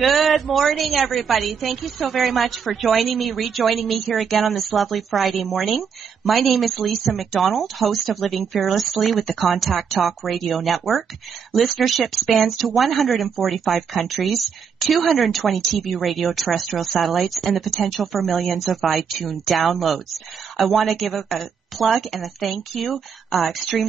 Good morning, everybody. Thank you so very much for joining me, rejoining me here again on this lovely Friday morning. My name is Lisa McDonald, host of Living Fearlessly with the Contact Talk Radio Network. Listenership spans to 145 countries, 220 TV radio terrestrial satellites, and the potential for millions of iTunes downloads. I want to give a, a plug and a thank you, uh, extreme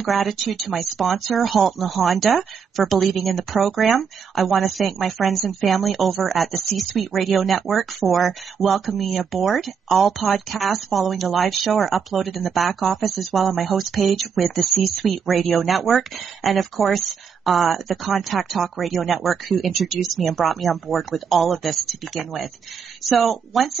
gratitude to my sponsor, Halton Honda, for believing in the program. I want to thank my friends and family over at the C-Suite Radio Network for welcoming me aboard. All podcasts following the live show are uploaded in the back office as well on my host page with the C-Suite Radio Network. And of course, uh, the Contact Talk Radio Network who introduced me and brought me on board with all of this to begin with. So once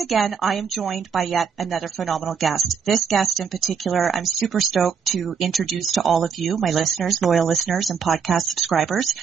again, I am joined by yet another phenomenal guest. This guest in particular, I'm super stoked to introduce to all of you, my listeners, loyal listeners, and podcast subscribers.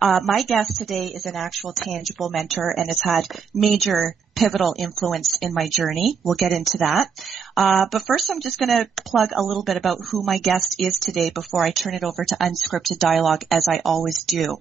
Uh, my guest today is an actual tangible mentor and has had major pivotal influence in my journey. We'll get into that. Uh, but first I'm just going to plug a little bit about who my guest is today before I turn it over to unscripted dialogue as I always do.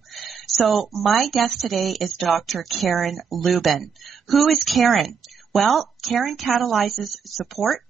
So my guest today is Dr. Karen Lubin. Who is Karen? Well, Karen catalyzes support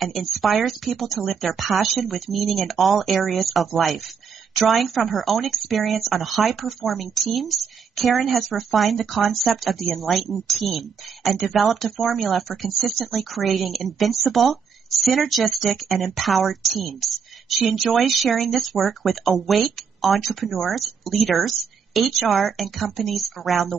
and inspires people to live their passion with meaning in all areas of life. Drawing from her own experience on high performing teams, Karen has refined the concept of the enlightened team and developed a formula for consistently creating invincible, synergistic, and empowered teams. She enjoys sharing this work with awake entrepreneurs, leaders, HR, and companies around the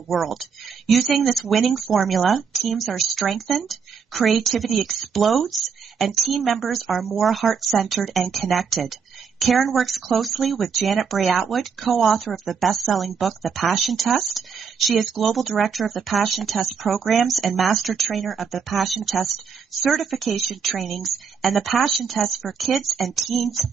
world. Using this winning formula, teams are strengthened, creativity explodes, and team members are more heart-centered and connected. Karen works closely with Janet Bray Attwood, co-author of the best-selling book, The Passion Test. She is global director of the Passion Test programs and master trainer of the Passion Test certification trainings and the Passion Test for kids and teens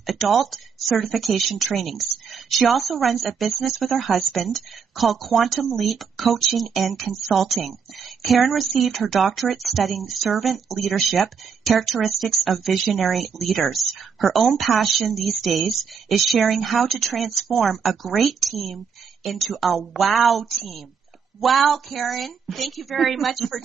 adult certification trainings. She also runs a business with her husband called Quantum Leap Coaching and Consulting. Karen received her doctorate studying servant leadership, characteristics of visionary leaders. Her own passion these days is sharing how to transform a great team into a wow team. Wow, Karen. Thank you very much for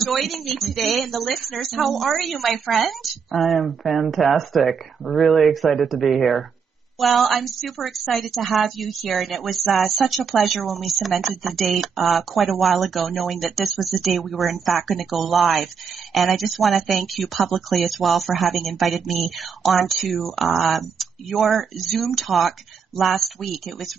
joining me today and the listeners. How mm-hmm. are you, my friend? I am fantastic. Really excited to be here. Well, I'm super excited to have you here, and it was uh, such a pleasure when we cemented the date uh, quite a while ago, knowing that this was the day we were in fact going to go live. And I just want to thank you publicly as well for having invited me onto uh, your Zoom talk last week. It was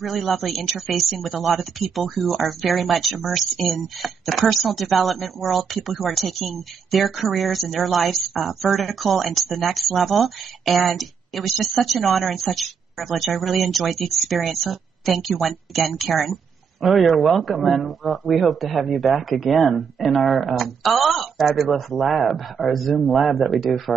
really lovely interfacing with a lot of the people who are very much immersed in the personal development world, people who are taking their careers and their lives uh, vertical and to the next level. And it was just such an honor and such privilege. I really enjoyed the experience. So thank you once again, Karen. Oh, you're welcome, and we hope to have you back again in our um, oh. fabulous lab, our Zoom lab that we do for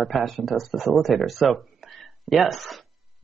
our Passion Test facilitators. So, yes.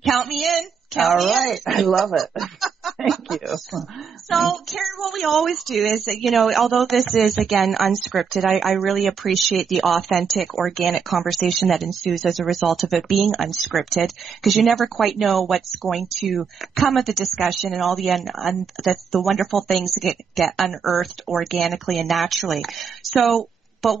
Count me in. All in. I love it. Thank you. So, Karen, what we always do is, you know, although this is again unscripted, I, I really appreciate the authentic, organic conversation that ensues as a result of it being unscripted, because you never quite know what's going to come of the discussion and all the un, un, the, the wonderful things that get, get unearthed organically and naturally. So, but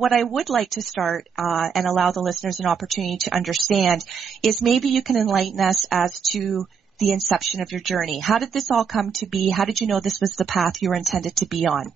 what I would like to start uh, and allow the listeners an opportunity to understand is maybe you can enlighten us as to the inception of your journey. How did this all come to be? How did you know this was the path you were intended to be on?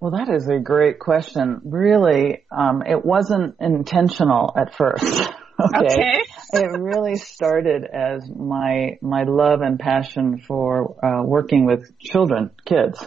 Well, that is a great question. Really, um, it wasn't intentional at first. okay. Okay. it really started as my my love and passion for uh, working with children, kids,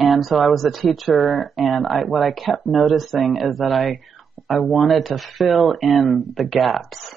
and so I was a teacher. And I what I kept noticing is that I I wanted to fill in the gaps.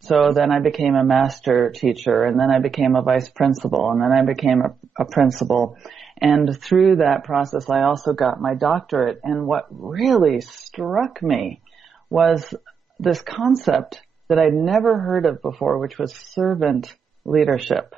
So then I became a master teacher, and then I became a vice principal, and then I became a, a principal. And through that process, I also got my doctorate. And what really struck me was this concept that I'd never heard of before, which was servant leadership.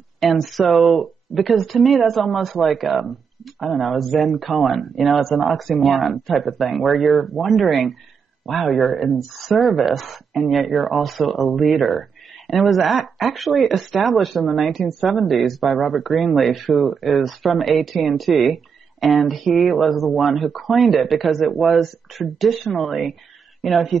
And so, because to me, that's almost like, um, I don't know, a Zen koan. You know, it's an oxymoron type of thing where you're wondering, wow, you're in service and yet you're also a leader. And it was ac actually established in the 1970s by Robert Greenleaf, who is from AT&T, and he was the one who coined it because it was traditionally, you know, if you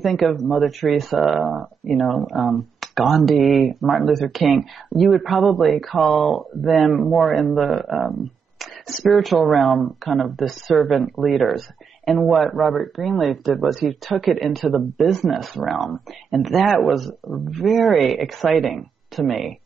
think of Mother Teresa, you know, um, Gandhi, Martin Luther King, you would probably call them more in the um, spiritual realm, kind of the servant leaders. And what Robert Greenleaf did was he took it into the business realm. And that was very exciting to me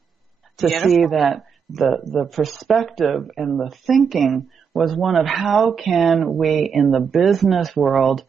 to Beautiful. see that the, the perspective and the thinking was one of how can we in the business world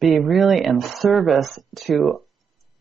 be really in service to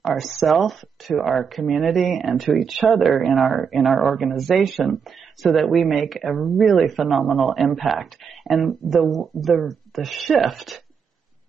ourself, to our community, and to each other in our in our organization, so that we make a really phenomenal impact. And the the the shift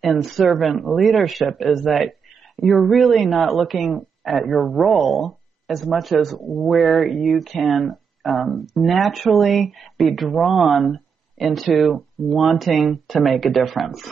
in servant leadership is that you're really not looking at your role as much as where you can um, naturally be drawn into wanting to make a difference.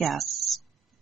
Yes.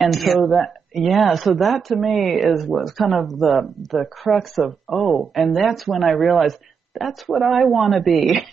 And so that, yeah, so that to me is, was kind of the, the crux of, oh, and that's when I realized that's what I want to be.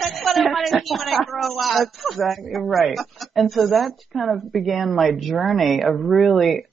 That's what I want to be when I grow up. That's exactly right. And so that kind of began my journey of really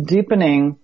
deepening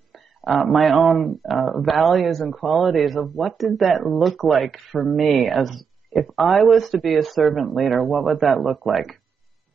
uh, my own uh, values and qualities of what did that look like for me as if I was to be a servant leader, what would that look like?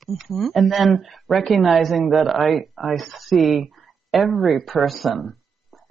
Mm-hmm. And then recognizing that I, I see every person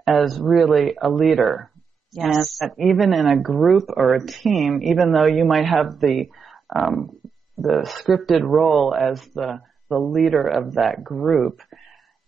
as really a leader. Yes. And that even in a group or a team, even though you might have the, um, the scripted role as the, the leader of that group,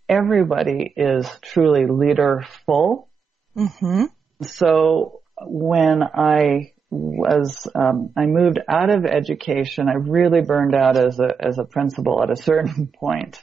everybody is truly leaderful. Mm-hmm. So when I was um, I moved out of education, I really burned out as a as a principal at a certain point.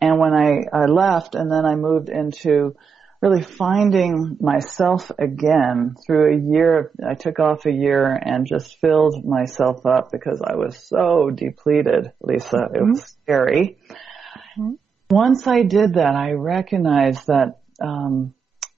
And when I, I left and then I moved into really finding myself again through a year, I took off a year and just filled myself up because I was so depleted, Lisa. It was scary. Once I did that, I recognized that, um,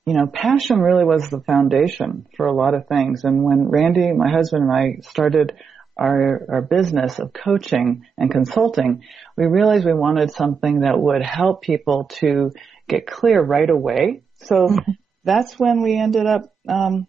you know, passion really was the foundation for a lot of things. And when Randy, my husband and I started our, our business of coaching and consulting, we realized we wanted something that would help people to get clear right away. So that's when we ended up, um,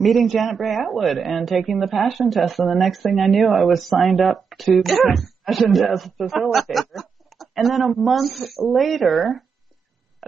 meeting Janet Bray Attwood and taking the passion test. And the next thing I knew, I was signed up to passion test facilitator. And then a month later,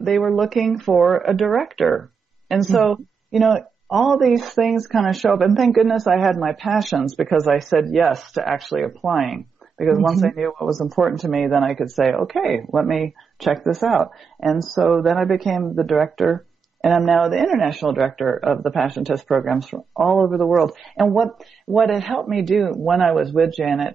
they were looking for a director. And so, mm-hmm. you know, all these things kind of show up. And thank goodness I had my passions because I said yes to actually applying. Because once mm-hmm. I knew what was important to me, then I could say, okay, let me check this out. And so then I became the director and I'm now the international director of the passion test programs from all over the world. And what, what it helped me do when I was with Janet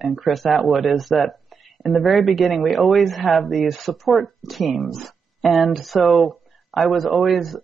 and Chris Attwood is that in the very beginning, we always have these support teams. And so I was always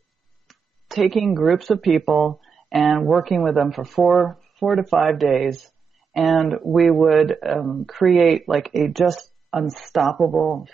taking groups of people and working with them for four, four to five days. And we would um, create like a just unstoppable,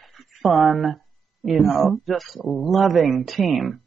fun, you know, just loving team.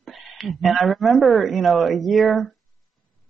And I remember, you know, a year,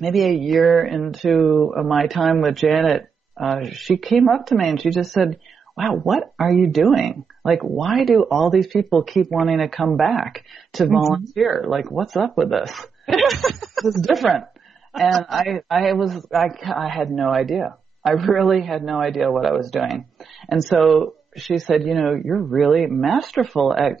maybe a year into my time with Janet, uh, she came up to me and she just said, wow, what are you doing? Like, why do all these people keep wanting to come back to mm-hmm. volunteer? Like, what's up with this? this is different. And I, I was, I, I had no idea. I really had no idea what I was doing. And so she said, you know, you're really masterful at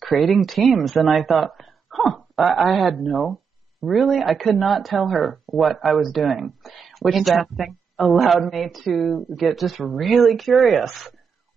creating teams. And I thought, huh, I, I had no, really, I could not tell her what I was doing, which then allowed me to get just really curious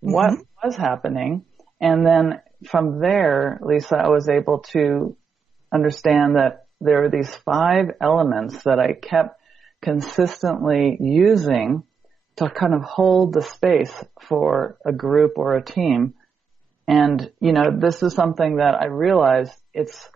what mm-hmm. was happening. And then from there, Lisa, I was able to understand that there are these five elements that I kept consistently using to kind of hold the space for a group or a team. And, you know, this is something that I realized it's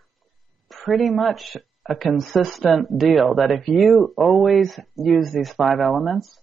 pretty much a consistent deal that if you always use these five elements,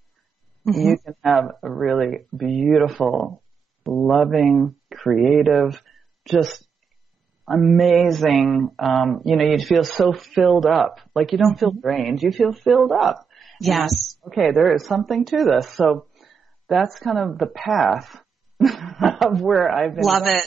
mm-hmm. you can have a really beautiful, loving, creative, just amazing, um, you know, you'd feel so filled up. Like you don't feel mm-hmm. drained, you feel filled up. Yes. Okay, there is something to this. So that's kind of the path of where I've been. Love it.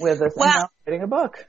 With this well, and now writing a book.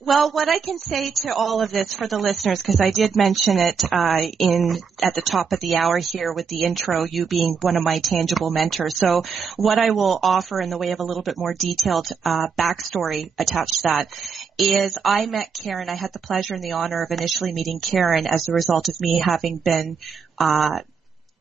Well, what I can say to all of this for the listeners, because I did mention it uh, in at the top of the hour here with the intro, you being one of my tangible mentors. So, what I will offer in the way of a little bit more detailed uh, backstory attached to that is I met Karen. I had the pleasure and the honor of initially meeting Karen as a result of me having been uh,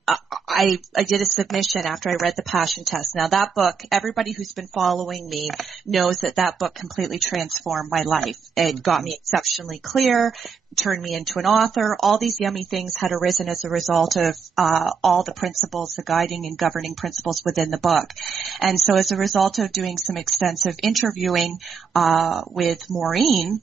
I, I did a submission after I read the passion test. Now that book, everybody who's been following me knows that that book completely transformed my life. It got me exceptionally clear, turned me into an author. All these yummy things had arisen as a result of uh, all the principles, the guiding and governing principles within the book. And so as a result of doing some extensive interviewing uh, with Maureen,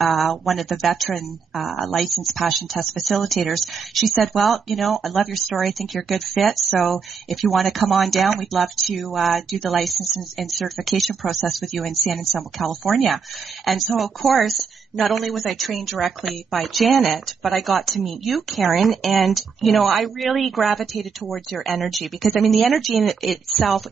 uh, one of the veteran uh, licensed passion test facilitators. She said, "Well, you know, I love your story. I think you're a good fit. So if you want to come on down, we'd love to uh, do the license and certification process with you in San Anselmo, California." And so, of course, not only was I trained directly by Janet, but I got to meet you, Karen, and you know, I really gravitated towards your energy because I mean, the energy in it itself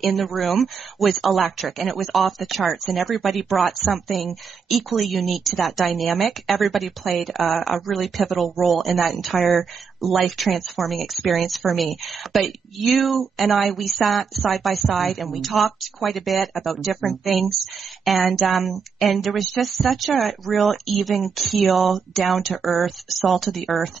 in the room was electric and it was off the charts and everybody brought something equally unique to that dynamic. Everybody played a, a really pivotal role in that entire life transforming experience for me. But you and I, we sat side by side and we mm-hmm. talked quite a bit about different mm-hmm. things. And, um, and there was just such a real even keel, down to earth, salt of the earth,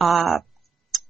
uh,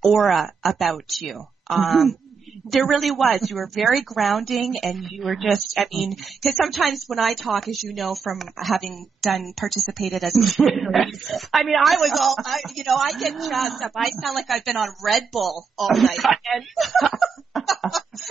aura about you. Um, mm-hmm there really was. You were very grounding and you were just, I mean, cause sometimes when I talk, as you know, from having done, participated as a I mean, I was all, I, you know, I get jazzed up. I sound like I've been on Red Bull all night. And,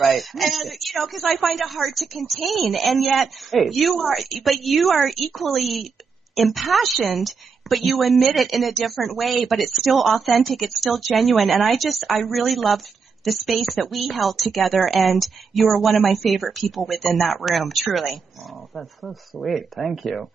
right. And, you know, cause I find it hard to contain and yet hey. you are, but you are equally impassioned but you emit it in a different way, but it's still authentic, it's still genuine. And I just, I really love the space that we held together and you were one of my favorite people within that room, truly. Oh, that's so sweet. Thank you.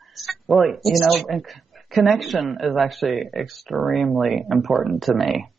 Well, you know, connection is actually extremely important to me.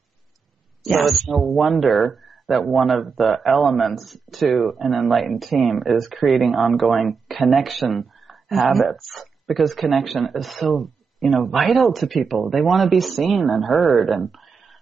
Yes. So it's no wonder that one of the elements to an enlightened team is creating ongoing connection mm-hmm. habits because connection is so, you know, vital to people. They want to be seen and heard and,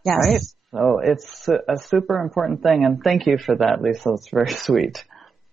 yes. right? So it's a super important thing and thank you for that, Lisa. It's very sweet.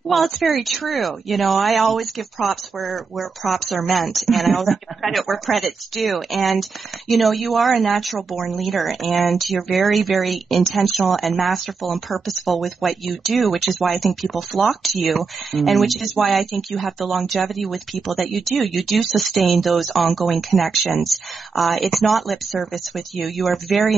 Well, it's very true. You know, I always give props where, where props are meant and I always give credit where credit's due. And, you know, you are a natural born leader and you're very, very intentional and masterful and purposeful with what you do, which is why I think people flock to you mm. and which is why I think you have the longevity with people that you do. You do sustain those ongoing connections. Uh, it's not lip service with you. You are very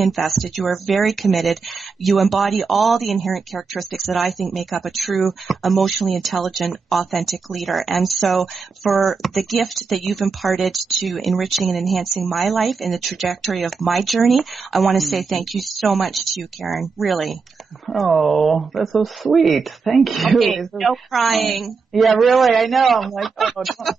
invested. You are very committed. You embody all the inherent characteristics that I think make up a true emotional emotionally intelligent, authentic leader. And so for the gift that you've imparted to enriching and enhancing my life and the trajectory of my journey, I want to say thank you so much to you, Karen. Really. Oh, that's so sweet. Thank you. Okay, no crying. Yeah, really. I know. I'm like, oh, don't,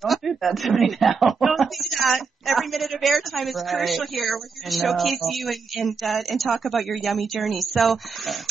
don't do that to me now. don't do that. Every minute of airtime is right. crucial here. We're here to showcase you and and, uh, and talk about your yummy journey. So,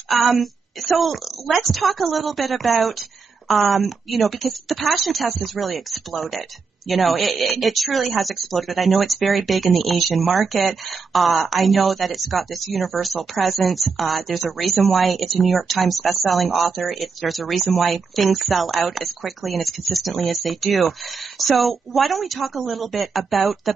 um, so let's talk a little bit about um, you know, because the passion test has really exploded. You know, it, it, truly has exploded. I know it's very big in the Asian market. Uh, I know that it's got this universal presence. Uh, there's a reason why it's a New York Times bestselling author. It's, there's a reason why things sell out as quickly and as consistently as they do. So why don't we talk a little bit about the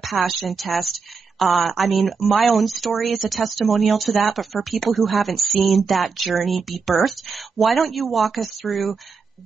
passion test? Uh, I mean, my own story is a testimonial to that, but for people who haven't seen that journey be birthed, why don't you walk us through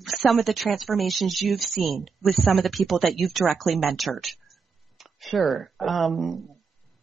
some of the transformations you've seen with some of the people that you've directly mentored? Sure. Um,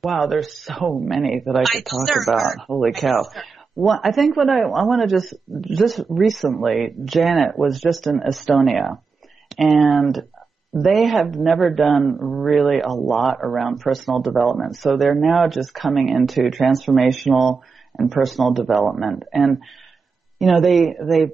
wow, there's so many that I could I talk deserve about. Holy cow. deserve. Well, I think what I, I want to just, just recently, Janet was just in Estonia and they have never done really a lot around personal development. So they're now just coming into transformational and personal development. And, you know, they, they,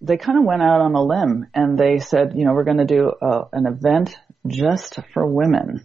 they kind of went out on a limb and they said, you know, we're going to do a, an event just for women.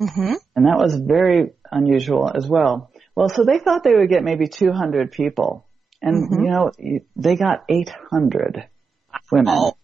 Mm-hmm. And that was very unusual as well. Well, so they thought they would get maybe 200 people. And, Mhm. you know, they got 800 women Oh.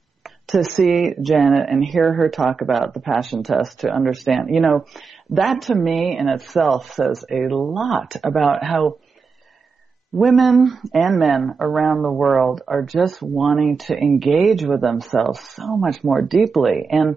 to see Janet and hear her talk about the passion test to understand. You know, that to me in itself says a lot about how women and men around the world are just wanting to engage with themselves so much more deeply. And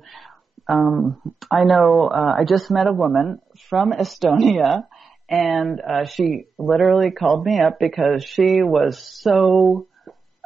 um, I know uh, I just met a woman from Estonia, and uh, she literally called me up because she was so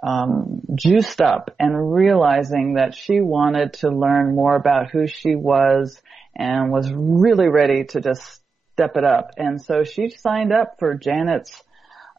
um, juiced up and realizing that she wanted to learn more about who she was and was really ready to just step it up. And so she signed up for Janet's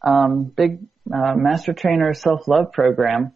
um, big uh, master trainer self love program,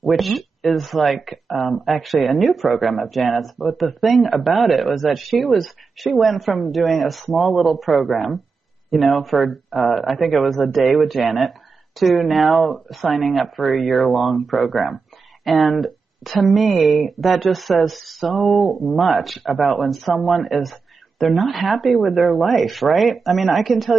which is like um, actually a new program of Janet's. But the thing about it was that she was she went from doing a small little program, you know, for uh, I think it was a day with Janet, to now signing up for a year long program. And to me, that just says so much about when someone is they're not happy with their life, right? I mean, I can tell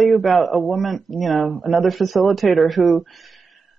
you about a woman, you know, another facilitator who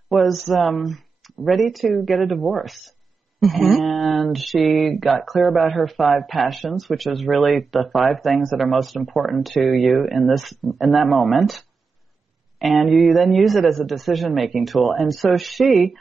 was um, ready to get a divorce. And she got clear about her five passions, which is really the five things that are most important to you in this, in that moment. And you then use it as a decision making tool. And so she,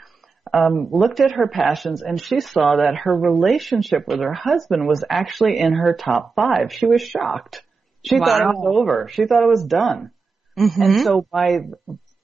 um, looked at her passions and she saw that her relationship with her husband was actually in her top five. She was shocked. She thought it was over. She thought it was done. Mm-hmm. And so by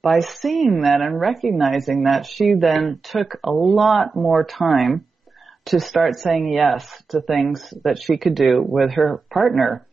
by seeing that and recognizing that, she then took a lot more time to start saying yes to things that she could do with her partner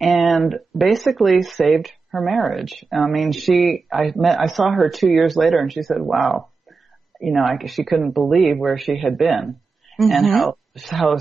and basically saved her marriage. I mean, she, I met, I saw her two years later and she said, wow, you know, I, she couldn't believe where she had been and how, how,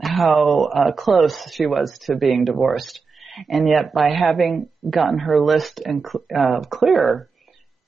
how uh, close she was to being divorced. And yet by having gotten her list and cl- uh, clearer,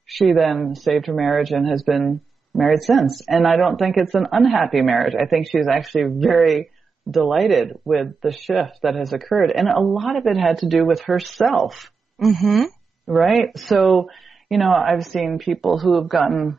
she then saved her marriage and has been married since. And I don't think it's an unhappy marriage. I think she's actually very delighted with the shift that has occurred. And a lot of it had to do with herself, Mm-hmm. right? So, you know, I've seen people who have gotten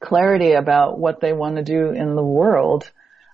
clarity about what they want to do in the world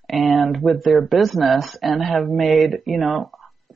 and with their business and have made, you know,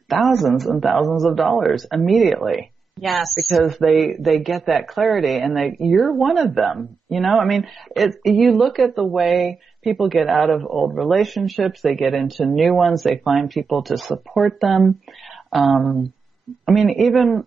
thousands and thousands of dollars immediately. Yes. because they they get that clarity and they you're one of them you know? I mean it you look at the way people get out of old relationships they get into new ones they find people to support them. Um i mean even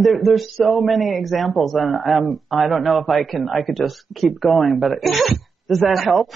there, there's so many examples and um i don't know if i can i could just keep going but it, does that help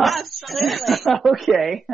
Absolutely. okay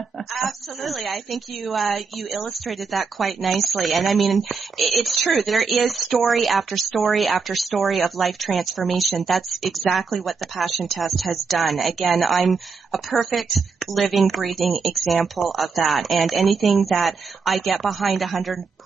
Absolutely. I think you, uh, you illustrated that quite nicely. And I mean, it's true. There is story after story after story of life transformation. That's exactly what the passion test has done. Again, I'm a perfect living, breathing example of that. And anything that I get behind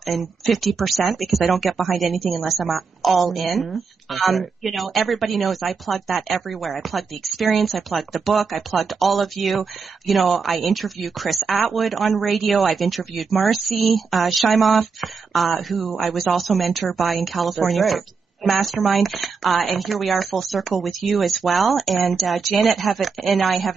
150% because I don't get behind anything unless I'm all in. That's Um, you know, everybody knows I plug that everywhere. I plug the experience. I plug the book. I plugged all of you. You know, I interview Chris Attwood on radio. I've interviewed Marci uh, Shimoff, uh, who I was also mentored by in California That's right. for mastermind, uh, and here we are full circle with you as well. And uh, Janet have and I have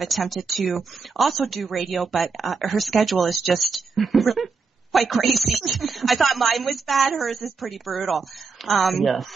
attempted to also do radio, but uh, her schedule is just really quite crazy. I thought mine was bad. Hers is pretty brutal. Um, yes.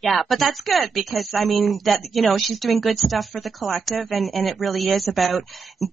Yeah, but that's good because I mean that you know she's doing good stuff for the collective, and and it really is about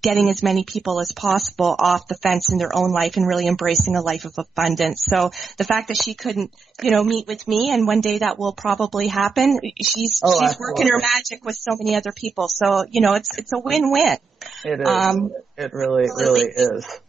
getting as many people as possible off the fence in their own life and really embracing a life of abundance. So the fact that she couldn't you know meet with me, and one day that will probably happen. She's oh, she's working her magic with so many other people. So you know it's it's a win win. It is. Um, it really really is.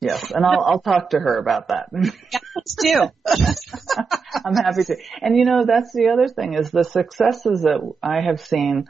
Yes, and I'll I'll talk to her about that. Yeah, let's do. I'm happy to. And you know, that's the other thing is the successes that I have seen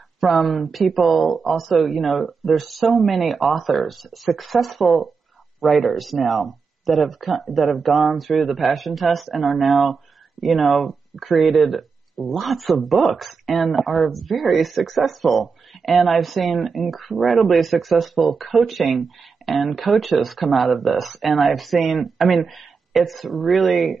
from people also, you know, there's so many authors, successful writers now that have that have gone through the passion test and are now, you know, created lots of books and are very successful. And I've seen incredibly successful coaching and coaches come out of this. And I've seen, I mean, it's really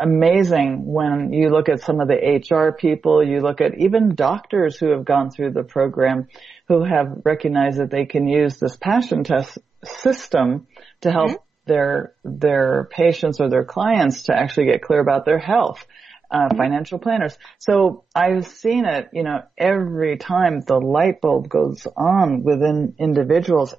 amazing when you look at some of the HR people, you look at even doctors who have gone through the program who have recognized that they can use this passion test system to help mm-hmm. their, their patients or their clients to actually get clear about their health. Uh, mm-hmm. financial planners. So I've seen it, you know, every time the light bulb goes on within individuals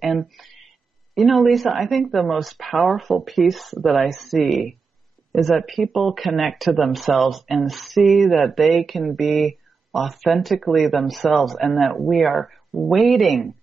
and you know, Lisa, I think the most powerful piece that I see is that people connect to themselves and see that they can be authentically themselves and that we are waiting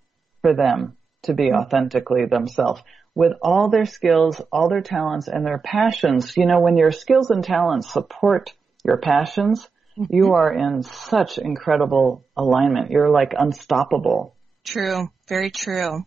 for them to be authentically themselves with all their skills, all their talents and their passions. You know, when your skills and talents support your passions, mm-hmm. you are in such incredible alignment. You're like unstoppable. True. Very true.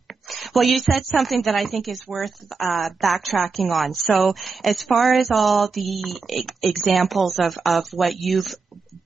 Well, you said something that I think is worth uh, backtracking on. So, as far as all the e- examples of of what you've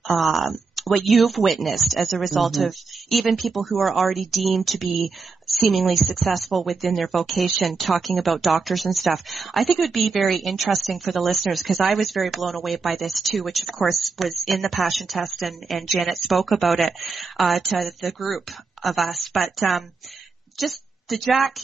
uh, what you've witnessed as a result mm-hmm. of even people who are already deemed to be seemingly successful within their vocation talking about doctors and stuff. I think it would be very interesting for the listeners because I was very blown away by this too, which of course was in the passion test and, and Janet spoke about it, uh, to the group of us. But, um, just the Jack,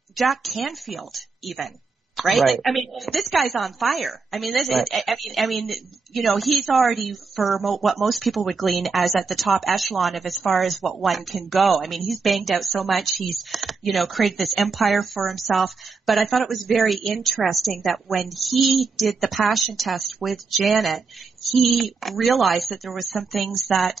Jack Canfield even, right? right. I mean, this guy's on fire. I mean, this right. is, I mean, I mean, you know, he's already for mo- what most people would glean as at the top echelon of as far as what one can go. I mean, he's banged out so much. He's, you know, created this empire for himself. But I thought it was very interesting that when he did the passion test with Janet, he realized that there was some things that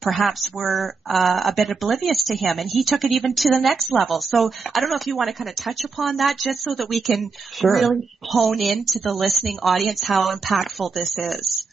perhaps were uh, a bit oblivious to him and he took it even to the next level. So I don't know if you want to kind of touch upon that just so that we can sure. really hone in to the listening audience how impactful this is.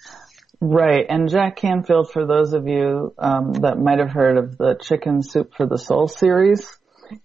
Right. And Jack Canfield, for those of you um, that might have heard of the Chicken Soup for the Soul series,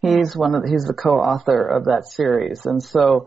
he's one of the, he's the co-author of that series. And so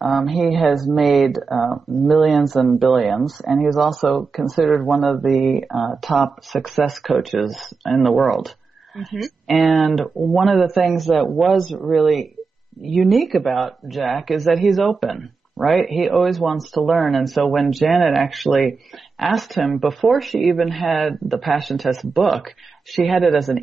um, he has made uh, millions and billions, and he's also considered one of the uh, top success coaches in the world. Mm-hmm. And one of the things that was really unique about Jack is that he's open, right? He always wants to learn. And so when Janet actually asked him before she even had the Passion Test book, she had it as an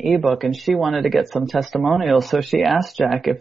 ebook and she wanted to get some testimonials. So she asked Jack if,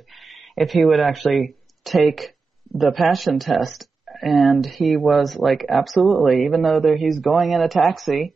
if he would actually take the passion test and he was like, absolutely, even though there, he's going in a taxi,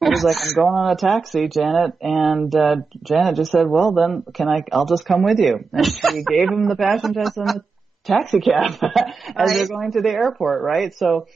he was like, I'm going on a taxi, Janet. And, uh, Janet just said, well, then can I, I'll just come with you. And she gave him the passion test in the taxi cab as they're going to the airport, right? So,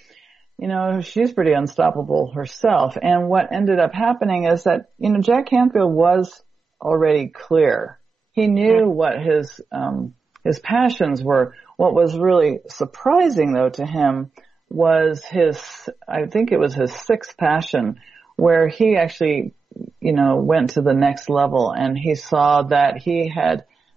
you know, she's pretty unstoppable herself. And what ended up happening is that, you know, Jack Canfield was already clear. He knew what his, um, his passions were. What was really surprising though to him was his, I think it was his sixth passion where he actually, you know, went to the next level and he saw that he had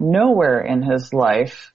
nowhere in his life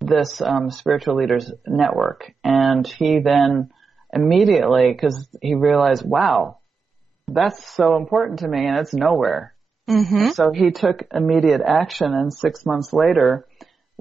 this um, spiritual leaders network and he then immediately because he realized wow that's so important to me and it's nowhere mm-hmm. so he took immediate action and six months later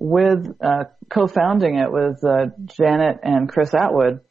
with uh, co-founding it with uh, Janet and Chris Attwood,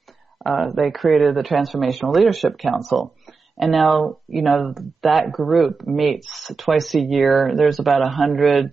uh, they created the Transformational Leadership Council. And now, you know, that group meets twice a year. There's about a hundred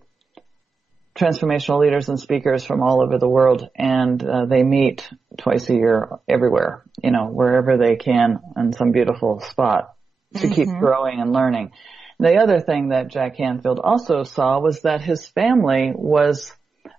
transformational leaders and speakers from all over the world and uh, they meet twice a year everywhere, you know, wherever they can in some beautiful spot to mm-hmm. keep growing and learning. The other thing that Jack Canfield also saw was that his family was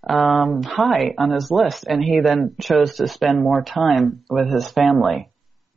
um, high on his list, and he then chose to spend more time with his family.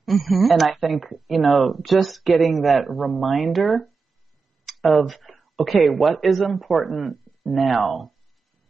Mm-hmm. And I think you know, just getting that reminder of okay, what is important now?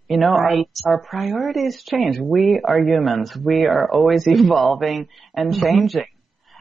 You know, right. our, our priorities change. We are humans. We are always evolving and mm-hmm. changing.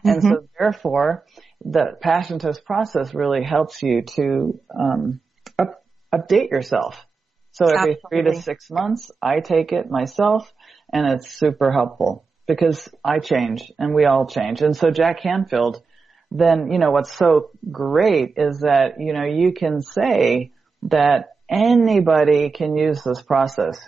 Mm-hmm. And so therefore, the passion test process really helps you to um, up, update yourself. So every Absolutely. three to six months, I take it myself, and it's super helpful because I change and we all change. And so Jack Canfield, then you know what's so great is that you know you can say that anybody can use this process,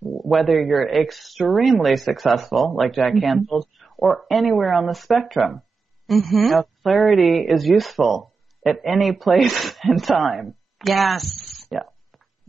whether you're extremely successful like Jack mm-hmm. Canfield or anywhere on the spectrum. Mm-hmm. Now, clarity is useful at any place and time. Yes.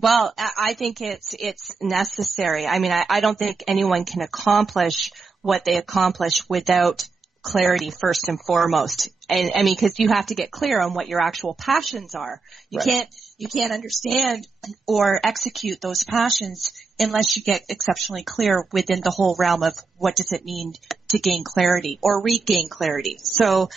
Well, I think it's it's necessary. I mean, I, I don't think anyone can accomplish what they accomplish without clarity first and foremost. And I mean, cause you have to get clear on what your actual passions are. You right. can't, you can't understand or execute those passions unless you get exceptionally clear within the whole realm of what does it mean to gain clarity or regain clarity. So,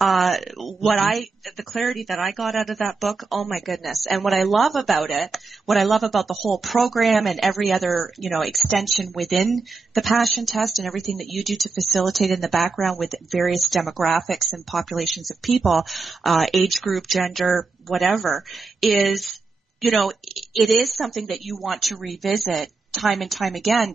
uh, what mm-hmm. I, the clarity that I got out of that book, oh my goodness. And what I love about it, what I love about the whole program and every other, you know, extension within the passion test and everything that you do to facilitate in the background with various demographics and populations of people, uh, age group, gender, whatever, is you know, it is something that you want to revisit time and time again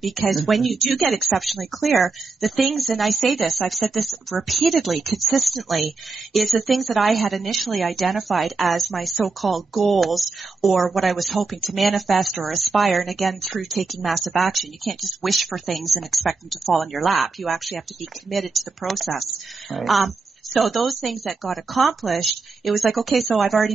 because when you do get exceptionally clear, the things, and I say this, I've said this repeatedly, consistently, is the things that I had initially identified as my so-called goals or what I was hoping to manifest or aspire. And again, through taking massive action, you can't just wish for things and expect them to fall in your lap. You actually have to be committed to the process. Right. Um, so those things that got accomplished, it was like, okay, so I've already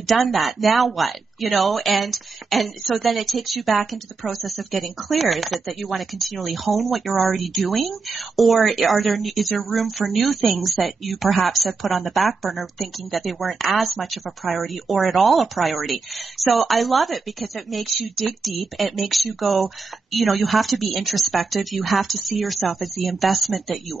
done that. Now what? You know, and, and so then it takes you back into the process of getting clear. Is it that you want to continually hone what you're already doing? Or are there, is there room for new things that you perhaps have put on the back burner thinking that they weren't as much of a priority or at all a priority? So I love it because it makes you dig deep. It makes you go, you know, you have to be introspective. You have to see yourself as the investment that you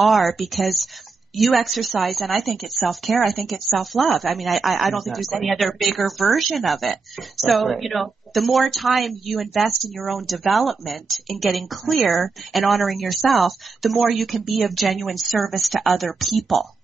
are because you exercise and I think it's self-care. I think it's self-love. I mean, I, I, I don't exactly. think there's any other bigger version of it. So, right. you know, the more time you invest in your own development in getting clear and honoring yourself, the more you can be of genuine service to other people.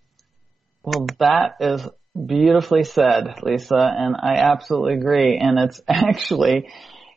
Well, that is beautifully said, Lisa, and I absolutely agree. And it's actually,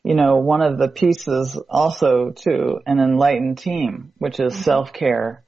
you know, one of the pieces also to an enlightened team, which is mm-hmm. self-care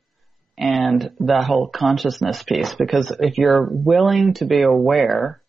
and that whole consciousness piece because if you're willing to be aware,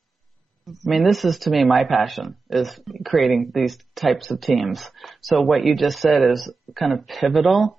I mean, this is to me my passion is creating these types of teams. So what you just said is kind of pivotal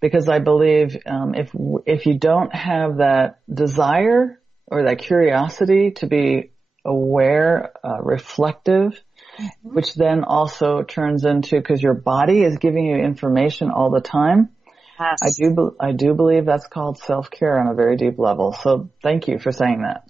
because I believe um, if if you don't have that desire or that curiosity to be aware, uh, reflective, mm-hmm. which then also turns into because your body is giving you information all the time Yes. I do, I do believe that's called self-care on a very deep level. So thank you for saying that.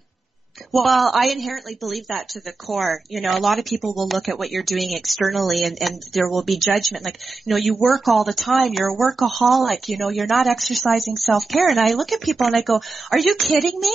Well, I inherently believe that to the core. You know, a lot of people will look at what you're doing externally and, and there will be judgment like, you know, you work all the time, you're a workaholic, you know, you're not exercising self-care. And I look at people and I go, are you kidding me?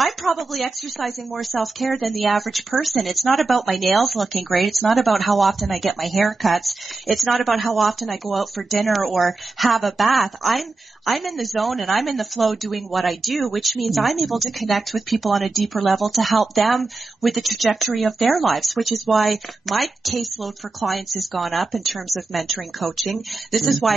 I'm probably exercising more self-care than the average person. It's not about my nails looking great. It's not about how often I get my hair cuts. It's not about how often I go out for dinner or have a bath. I'm, I'm in the zone and I'm in the flow doing what I do, which means mm-hmm. I'm able to connect with people on a deeper level to help them with the trajectory of their lives, which is why my caseload for clients has gone up in terms of mentoring coaching. This mm-hmm. is why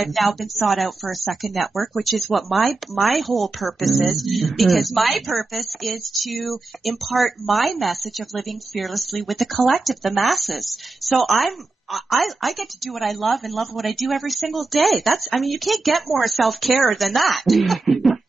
I've now been sought out for a second network, which is what my, my whole purpose is mm-hmm. because my purpose is to impart my message of living fearlessly with the collective, the masses. So I'm, I, I get to do what I love and love what I do every single day. That's, I mean, you can't get more self-care than that.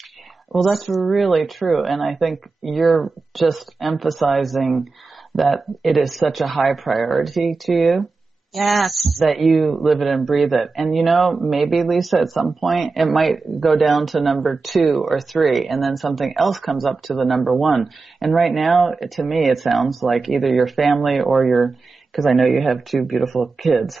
Well, that's really true. And I think you're just emphasizing that it is such a high priority to you. Yes. That you live it and breathe it. And you know, maybe Lisa at some point it might go down to number two or three and then something else comes up to the number one. And right now, to me, it sounds like either your family or your, cause I know you have two beautiful kids.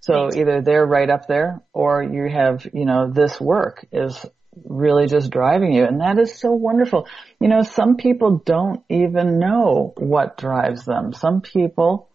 So either they're right up there or you have, you know, this work is really just driving you. And that is so wonderful. You know, some people don't even know what drives them. Some people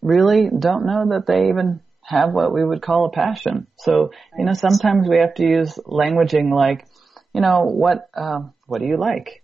really don't know that they even have what we would call a passion. So, you know, sometimes we have to use languaging like, you know, what, um, what do you like?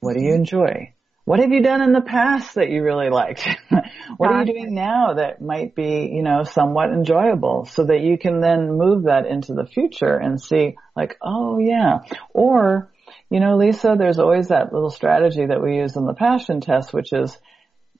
What do you enjoy? What have you done in the past that you really liked? what are you doing now that might be, you know, somewhat enjoyable so that you can then move that into the future and see like, oh yeah. Or, you know, Lisa, there's always that little strategy that we use in the passion test, which is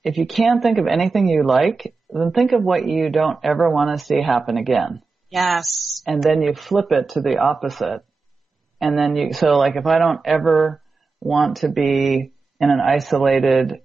if you can't think of anything you like, then think of what you don't ever want to see happen again. Yes. And then you flip it to the opposite. And then you, so like if I don't ever want to be in an isolated,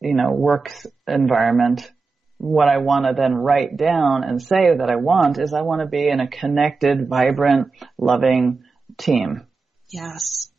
you know, work environment, what I want to then write down and say that I want is I want to be in a connected, vibrant, loving team. Yes.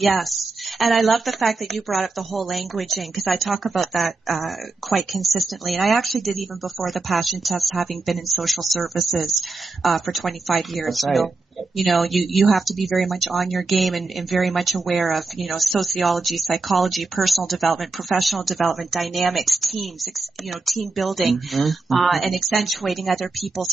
Yes. And I love the fact that you brought up the whole languaging because I talk about that uh, quite consistently. And I actually did even before the passion test, having been in social services uh, for 25 years. That's right. You know, you know, you, you have to be very much on your game and, and very much aware of, you know, sociology, psychology, personal development, professional development, dynamics, teams, ex, you know, team building, Mm-hmm. uh, and accentuating other people's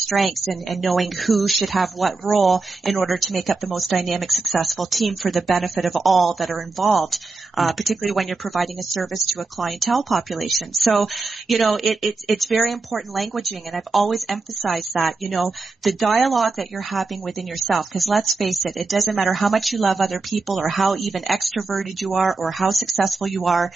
strengths and, and knowing who should have what role in order to make up the most dynamic, successful team for the benefit of all that are involved, uh, particularly when you're providing a service to a clientele population. So, you know, it, it's, it's very important languaging and I've always emphasized that, you know, the dialogue that you're having within yourself, because let's face it, it doesn't matter how much you love other people or how even extroverted you are or how successful you are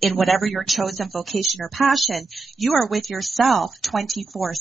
in whatever your chosen vocation or passion, you are with yourself 24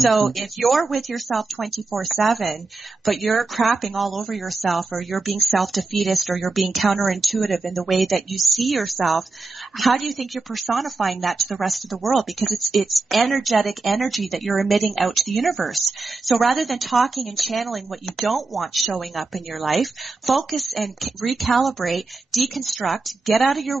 7. So mm-hmm. if you're with yourself 24-7, but you're crapping all over yourself or you're being self-defeatist or you're being counterintuitive in the way that you see yourself, how do you think you're personifying that to the rest of the world? Because it's, it's energetic energy that you're emitting out to the universe. So rather than talking and channeling what you don't want showing up in your life, focus and recalibrate, deconstruct, get out of your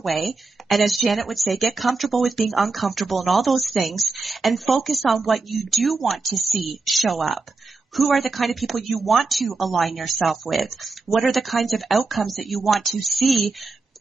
way, and as Janet would say, get comfortable with being uncomfortable and all those things and focus on what you do want to see show up. Who are the kind of people you want to align yourself with? What are the kinds of outcomes that you want to see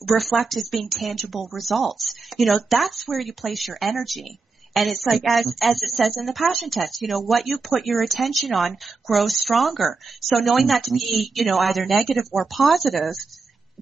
reflect as being tangible results? You know, that's where you place your energy. And it's like as as it says in the passion test, you know, what you put your attention on grows stronger. So knowing that to be, you know, either negative or positive,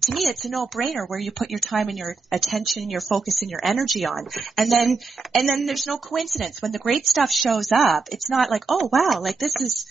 to me it's a no-brainer where you put your time and your attention, your focus and your energy on. And then and then there's no coincidence. When the great stuff shows up, it's not like, "Oh, wow, like this is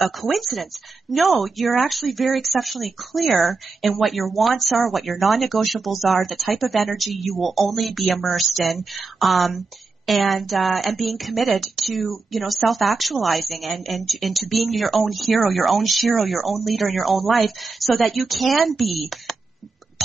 a coincidence. No, you're actually very exceptionally clear in what your wants are, what your non-negotiables are, the type of energy you will only be immersed in. Um, and uh, and being committed to you know self actualizing and and into being your own hero, your own shero, your own leader in your own life, so that you can be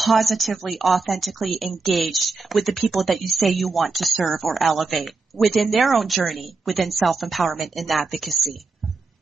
positively, authentically engaged with the people that you say you want to serve or elevate within their own journey within self empowerment and advocacy.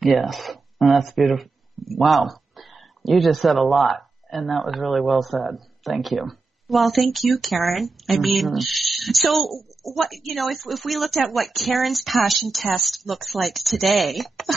Yes. And that's beautiful. Wow. You just said a lot and that was really well said. Thank you. Well, thank you, Karin. I mm-hmm. mean, so what, you know, if, if we looked at what Karin's passion test looks like today,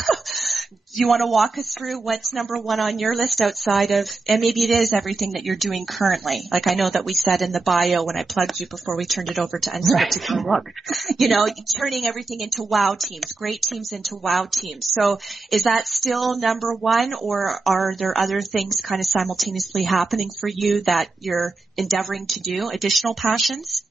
do you want to walk us through what's number one on your list outside of, and maybe it is everything that you're doing currently. Like I know that we said in the bio when I plugged you before we turned it over to Unscripted to look, you know, turning everything into wow teams, great teams into wow teams. So is that still number one or are there other things kind of simultaneously happening for you that you're endeavoring to do, additional passions?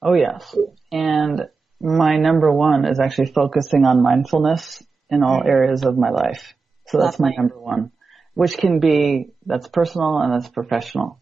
Oh yes. And my number one is actually focusing on mindfulness in all areas of my life. So that's my number one, which can be, that's personal and that's professional.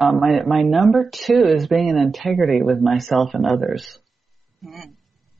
Um, my, my number two is being in integrity with myself and others.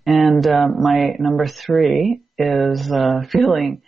And uh, my number three is uh, feeling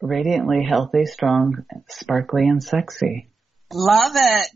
radiantly healthy, strong, sparkly, and sexy. Love it.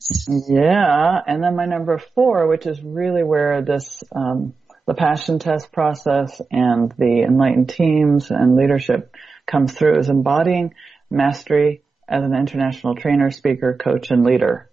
Yeah. And then my number four, which is really where this, um, the passion test process and the enlightened teams and leadership comes through is embodying mastery as an international trainer, speaker, coach, and leader.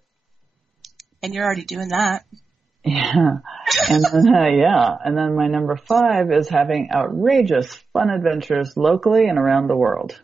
And you're already doing that. Yeah. And then, uh, yeah. And then my number five is having outrageous fun adventures locally and around the world.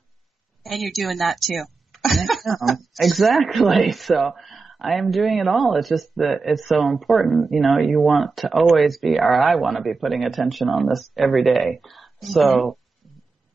And you're doing that too. Exactly. So I am doing it all. It's just that it's so important. You know, you want to always be, or I want to be putting attention on this every day. Mm-hmm. So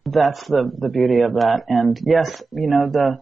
that's the, the beauty of that. And yes, you know, the,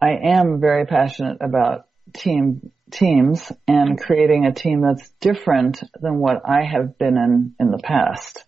I am very passionate about team, teams and creating a team that's different than what I have been in, in the past.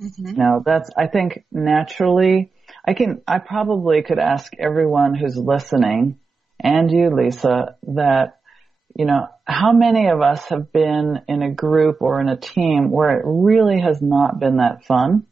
Mm-hmm. Now that's, I think naturally, I can, I probably could ask everyone who's listening and you, Lisa, that, you know, how many of us have been in a group or in a team where it really has not been that fun?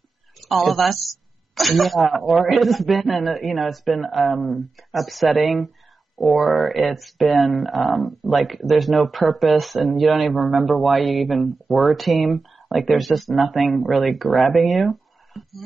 All of us. yeah, or it's been in, a, you know, it's been, um, upsetting or it's been, um, like there's no purpose and you don't even remember why you even were a team. Like there's just nothing really grabbing you.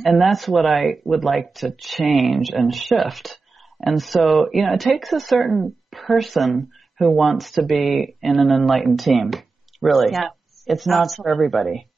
And that's what I would like to change and shift. And so, you know, it takes a certain person who wants to be in an enlightened team. Really. Yeah. It's not for everybody.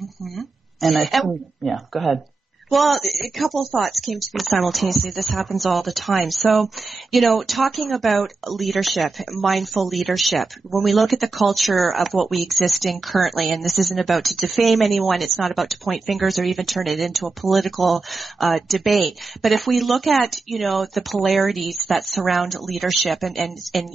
Mhm. And I think, yeah, go ahead. Well, a couple of thoughts came to me simultaneously. This happens all the time. So, you know, talking about leadership, mindful leadership, when we look at the culture of what we exist in currently, and this isn't about to defame anyone, it's not about to point fingers or even turn it into a political uh, debate. But if we look at, you know, the polarities that surround leadership and, and, and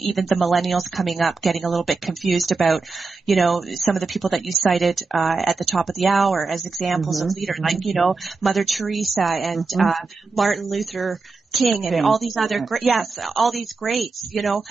even the millennials coming up getting a little bit confused about, you know, some of the people that you cited uh, at the top of the hour as examples of leader, like, you know, Mother Teresa and uh, Martin Luther King and King. all these other great, yes, all these greats, you know,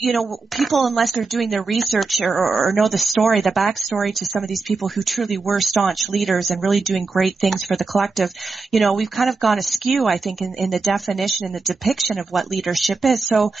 you know, people unless they're doing their research or, or, or know the story, the backstory to some of these people who truly were staunch leaders and really doing great things for the collective, you know, we've kind of gone askew, I think, in, in the definition and the depiction of what leadership is. So,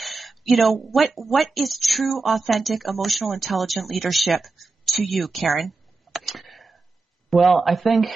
you know, what what is true, authentic, emotional, intelligent leadership to you, Karin? Well, I think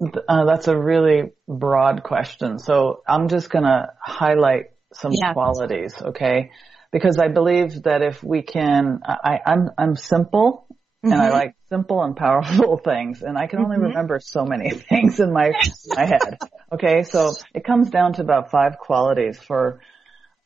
uh, that's a really broad question. So I'm just going to highlight some Yeah. qualities, okay? Because I believe that if we can, I, I'm I'm simple, and I like simple and powerful things, and I can only remember so many things in my my head. Okay, so it comes down to about five qualities for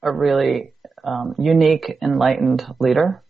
a really um, unique, enlightened leader.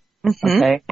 Okay.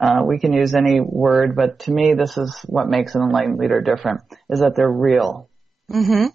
Uh, we can use any word, but to me, this is what makes an enlightened leader different, is that they're real. Mm-hmm.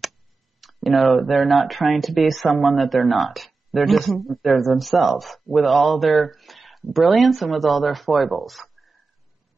You know, they're not trying to be someone that they're not. They're just, they're themselves with all their brilliance and with all their foibles.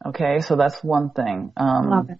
Okay, so that's one thing. Um, Love it.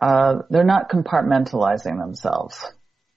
uh, they're not compartmentalizing themselves.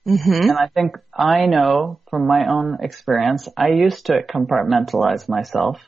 Mm-hmm. And I think I know from my own experience, I used to compartmentalize myself,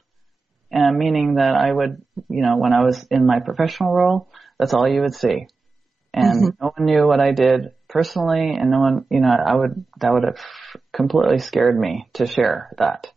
uh, meaning that I would, you know, when I was in my professional role, that's all you would see. And no one knew what I did personally and no one, you know, I would, that would have completely scared me to share that.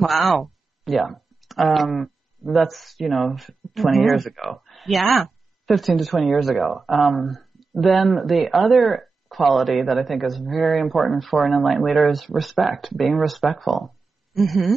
Wow. Yeah. Um, that's, you know, 20 years ago. Yeah. 15 to 20 years ago. Um, then the other quality that I think is very important for an enlightened leader is respect, being respectful. Mm-hmm.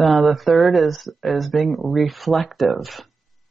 Uh, the third is, is being reflective.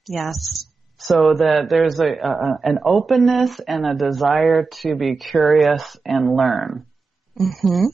Yes. So that there's a, a, an openness and a desire to be curious and learn. Mm-hmm.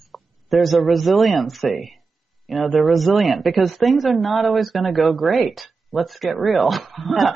There's a resiliency. You know, they're resilient because things are not always going to go great. Let's get real.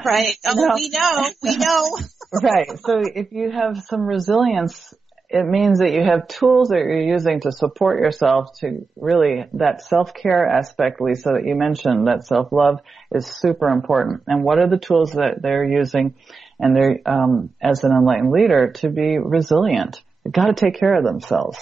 Right. Oh, No. we know. We know. right. So if you have some resilience, it means that you have tools that you're using to support yourself to really that self-care aspect, Lisa, that you mentioned, that self-love is super important. And what are the tools that they're using and they're, um, as an enlightened leader to be resilient? They've got to take care of themselves.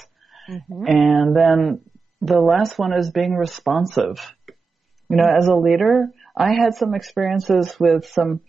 And then the last one is being responsive. You know, as a leader, I had some experiences with some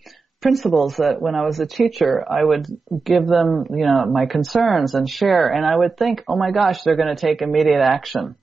principals that when I was a teacher, I would give them, you know, my concerns and share and I would think, oh my gosh, they're going to take immediate action.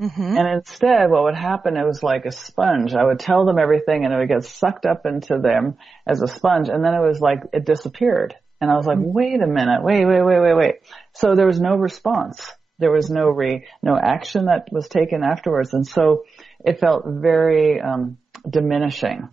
Mm-hmm. And instead, what would happen, it was like a sponge. I would tell them everything and it would get sucked up into them as a sponge. And then it was like, it disappeared. And I was like, mm-hmm. wait a minute, wait, wait, wait, wait, wait. So there was no response. There was no re, no action that was taken afterwards. And so it felt very, um, diminishing.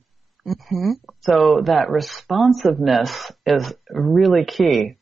Mm-hmm. So that responsiveness is really key.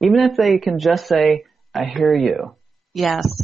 Even if they can just say, I hear you. Yes.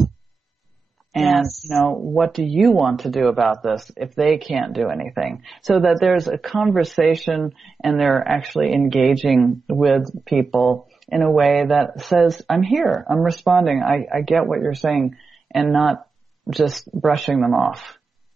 And, yes. you know, what do you want to do about this if they can't do anything? So that there's a conversation and they're actually engaging with people in a way that says, I'm here, I'm responding, I, I get what you're saying and not just brushing them off.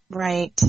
Right.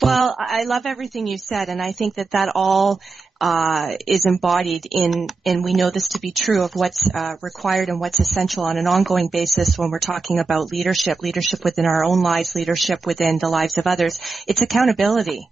Well, I love everything you said, and I think that that all uh, is embodied in, and we know this to be true of what's uh, required and what's essential on an ongoing basis when we're talking about leadership, leadership within our own lives, leadership within the lives of others. It's accountability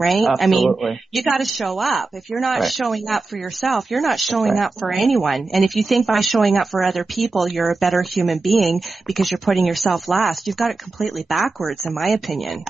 right? Absolutely. I mean, you got to show up. If you're not right. showing up for yourself, you're not showing right. up for anyone. And if you think by showing up for other people, you're a better human being because you're putting yourself last, you've got it completely backwards, in my opinion.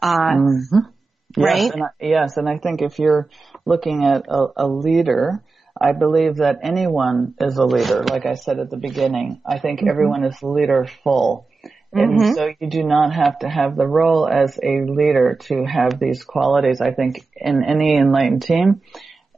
Uh, mm-hmm. yes, right? And I, yes, and I think if you're looking at a, a leader, I believe that anyone is a leader. Like I said at the beginning, I think mm-hmm. everyone is leader-full. And mm-hmm. so you do not have to have the role as a leader to have these qualities. I think in any enlightened team,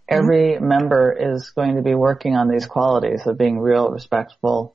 every mm-hmm. member is going to be working on these qualities of being real, respectful,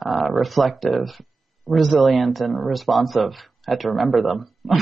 uh, reflective, resilient, and responsive. I had to remember them. well,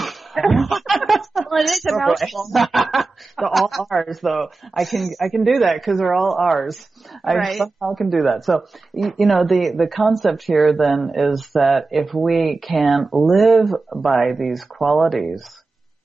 it is a mouthful. they're all R's though. I can I can do that because they're all R's. I right. somehow can do that. So you, you know the the concept here then is that if we can live by these qualities,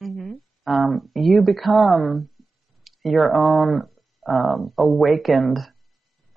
mm-hmm. um, you become your own um, awakened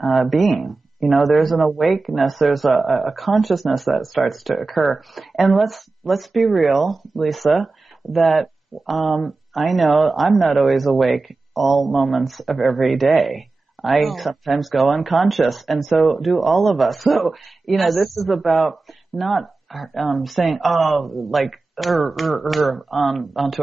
uh, being. You know, there's an awakeness, there's a, a consciousness that starts to occur. And let's, let's be real, Lisa, that, um, I know I'm not always awake all moments of every day. I oh. sometimes go unconscious and so do all of us. So, you know, yes. this is about not um, saying, oh, like er, er, on onto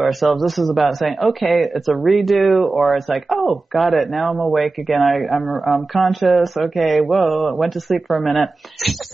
ourselves. This is about saying, okay, it's a redo, or it's like, oh, got it. Now I'm awake again. I, I'm I'm conscious. Okay, whoa, I went to sleep for a minute.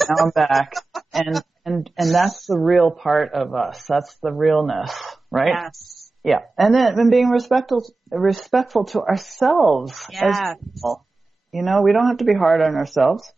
now I'm back, and and and that's the real part of us. That's the realness, right? Yes. Yeah, and then and being respectful respectful to ourselves yeah. as well. You know, we don't have to be hard on ourselves.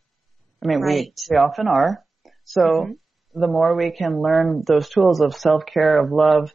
I mean, right. we we often are. So. Mm-hmm the more we can learn those tools of self-care, of love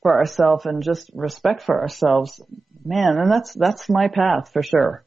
for ourselves and just respect for ourselves, man, and that's, that's my path for sure.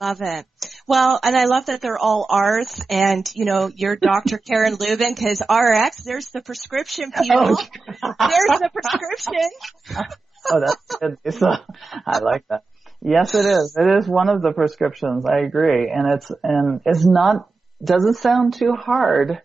Love it. Well, and I love that they're all R's and, you know, you're Dr. Karin Lubin because RX, there's the prescription oh, people. Oh. there's the prescription. oh, that's good. Lisa. I like that. Yes, it is. It is one of the prescriptions. I agree. And it's, and it's not, doesn't sound too hard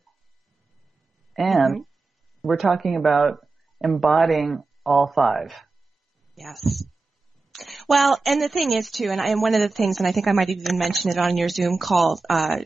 and mm-hmm. we're talking about embodying all five. Yes. Well, and the thing is too, and, I, and one of the things, and I think I might even mention it on your Zoom call, uh,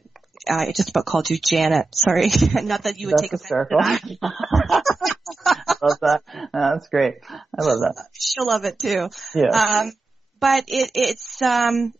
I just about called you Janet. Sorry, not that you would that's take hysterical. offense to that. I love that. that's great. I love that. She'll love it too. Yeah. Um, but it, it's um,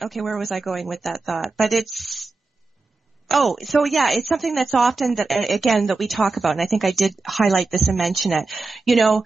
okay. Where was I going with that thought? But it's Oh, so yeah, it's something that's often that, again, that we talk about, and I think I did highlight this and mention it. You know,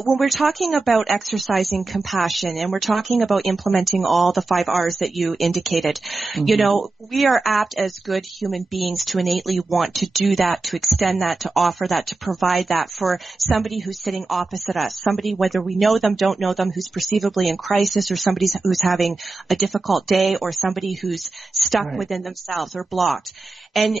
when we're talking about exercising compassion and we're talking about implementing all the five R's that you indicated, mm-hmm. you know, we are apt as good human beings to innately want to do that, to extend that, to offer that, to provide that for somebody who's sitting opposite us, somebody whether we know them, don't know them, who's perceivably in crisis or somebody who's having a difficult day or somebody who's stuck right. within themselves or blocked. And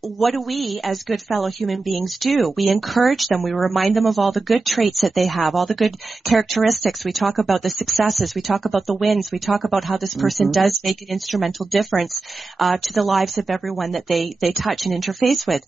what do we as good fellow human beings do? We encourage them. We remind them of all the good traits that they have, all the good characteristics. We talk about the successes. We talk about the wins. We talk about how this person Mm-hmm. does make an instrumental difference uh, to the lives of everyone that they they touch and interface with.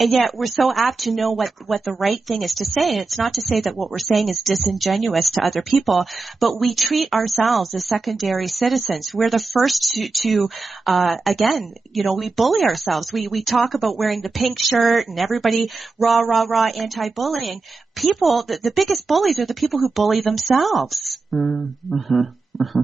And yet we're so apt to know what what the right thing is to say. And it's not to say that what we're saying is disingenuous to other people, but we treat ourselves as secondary citizens. We're the first to to uh, again, you know, we bully ourselves. We we talk about wearing the pink shirt and everybody rah rah rah anti-bullying. People, the, the biggest bullies are the people who bully themselves, Mm-hmm.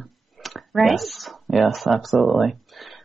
right? Yes. Yes, absolutely.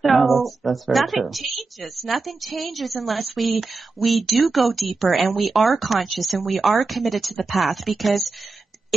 So no, that's, that's nothing true. changes. Nothing changes unless we we do go deeper and we are conscious and we are committed to the path because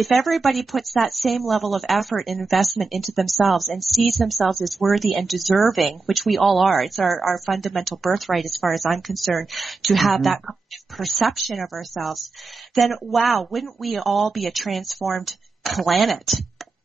if everybody puts that same level of effort and investment into themselves and sees themselves as worthy and deserving, which we all are, it's our, our fundamental birthright as far as I'm concerned, to have Mm-hmm. that kind of perception of ourselves, then wow, wouldn't we all be a transformed planet?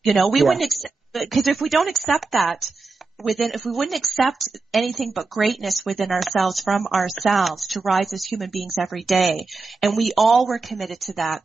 You know, we Yeah. wouldn't accept, because if we don't accept that, within, if we wouldn't accept anything but greatness within ourselves from ourselves to rise as human beings every day, and we all were committed to that,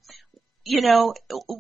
you know,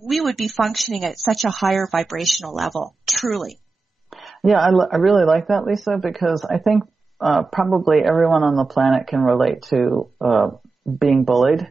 we would be functioning at such a higher vibrational level, truly. Yeah, I, really like that, Lisa, because I think uh, probably everyone on the planet can relate to uh, being bullied,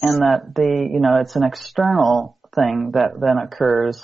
and that the you know it's an external thing that then occurs,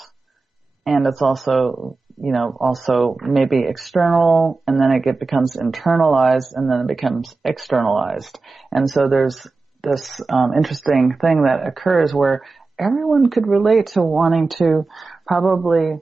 and it's also you know also maybe external, and then it get, becomes internalized, and then it becomes externalized, and so there's this um, interesting thing that occurs where everyone could relate to wanting to probably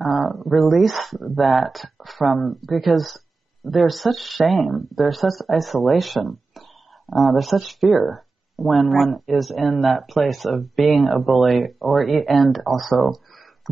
uh, release that from because there's such shame, there's such isolation, uh, there's such fear when Right. one is in that place of being a bully or and also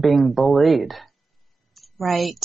being bullied. Right.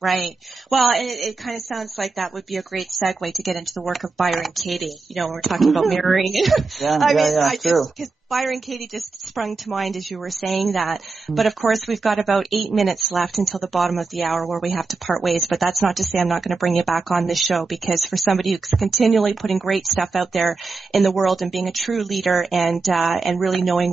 Right. Well, and it, it kind of sounds like that would be a great segue to get into the work of Byron Katie. You know, we're talking about mm-hmm. mirroring. Yeah, I yeah, mean, yeah, I true. just, Byron Katie just sprung to mind as you were saying that. But of course, we've got about eight minutes left until the bottom of the hour where we have to part ways. But that's not to say I'm not going to bring you back on this show because for somebody who's continually putting great stuff out there in the world and being a true leader and, uh, and really knowing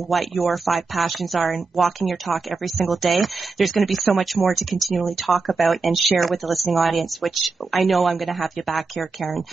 what your five passions are and walking your talk every single day, there's going to be so much more to continually talk about and share with the listening audience, which I know I'm going to have you back here, Karin.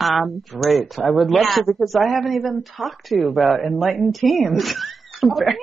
Um, Great. I would love Yeah. to because I haven't even talked to you about enlightened teams. Okay.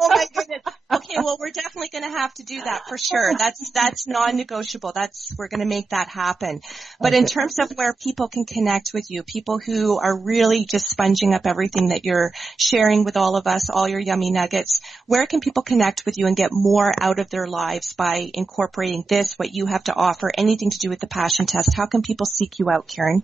oh my goodness. Okay, well we're definitely going to have to do that for sure. That's that's non-negotiable. That's we're going to make that happen. But in terms of where people can connect with you, people who are really just sponging up everything that you're sharing with all of us, all your yummy nuggets, where can people connect with you and get more out of their lives by incorporating this, what you have to offer, anything to do with the passion test? How can people seek you out, Karin?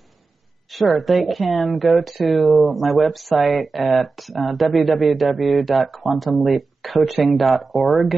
Sure. They can go to my website at uh, www.quantumleapcoaching.org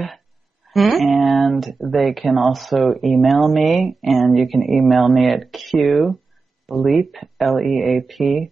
and they can also email me and you can email me at q leap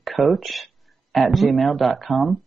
coach at gmail.com.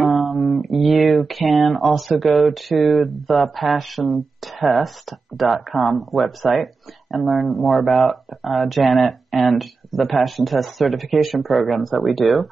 Um, you can also go to the passiontest.com website and learn more about uh, Janet and the Passion Test certification programs that we do.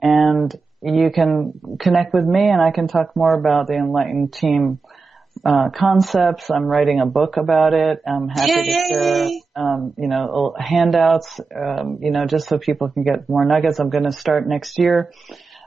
And you can connect with me and I can talk more about the Enlightened Team uh, concepts. I'm writing a book about it. I'm happy to share, um, you know, handouts, um, you know, just so people can get more nuggets. I'm going to start next year.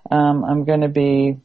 Um, I'm going to be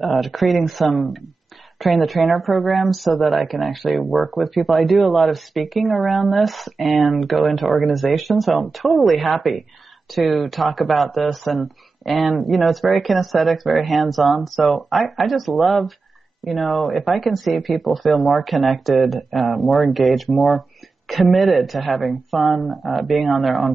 uh, creating some train the trainer programs so that I can actually work with people. I do a lot of speaking around this and go into organizations, so I'm totally happy to talk about this and and you know it's very kinesthetic, very hands-on. So I I just love you know if I can see people feel more connected, uh, more engaged, more committed to having fun, uh, being on their own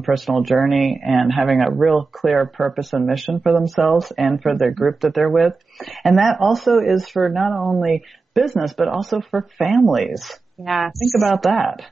personal journey and having a real clear purpose and mission for themselves and for their group that they're with. And that also is for not only business, but also for families. Yeah. Think about that.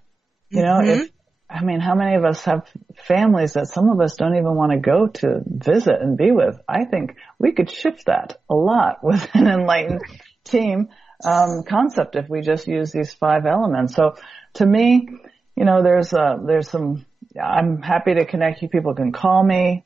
You know, if, I mean, how many of us have families that some of us don't even want to go to visit and be with? I think we could shift that a lot with an enlightened team um, concept if we just use these five elements. So to me, you know, there's uh, there's some. I'm happy to connect you. People can call me.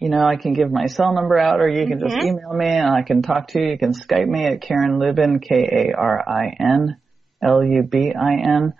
you know, I can give my cell number out or you can just Mm-hmm. email me and I can talk to you. You can Skype me at Karin Lubin, K-A-R-I-N, L-U-B-I-N.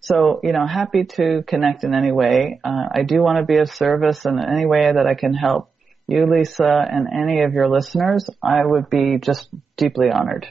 So, you know, happy to connect in any way. Uh, I do want to be of service in any way that I can help you, Lisa, and any of your listeners. I would be just deeply honored.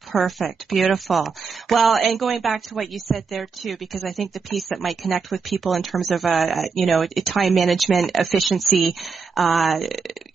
Perfect. Beautiful. Well, and going back to what you said there too, because I think the piece that might connect with people in terms of, uh, you know, time management, efficiency, uh,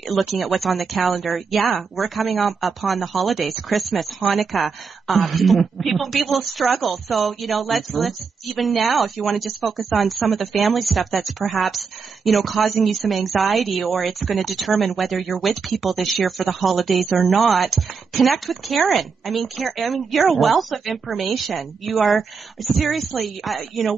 looking at what's on the calendar. Yeah, we're coming up upon the holidays, Christmas, Hanukkah. Uh, people, people, people struggle. So, you know, let's, let's even now, if you want to just focus on some of the family stuff that's perhaps, you know, causing you some anxiety or it's going to determine whether you're with people this year for the holidays or not, connect with Karin. I mean, Karin, I mean, you're a wealth of information. You are seriously, uh, you know,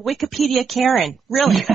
Wikipedia Karin. Really.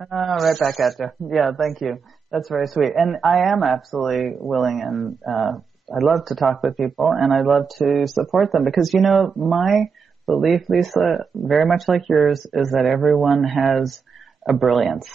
Uh, right back at you. Yeah, thank you. That's very sweet. And I am absolutely willing and, uh, I love to talk with people and I love to support them because, you know, my belief, Lisa, very much like yours, is that everyone has a brilliance.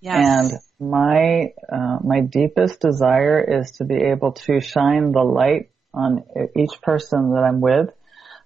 yes. And my, uh, my deepest desire is to be able to shine the light on each person that I'm with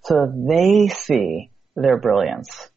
so that they see their brilliance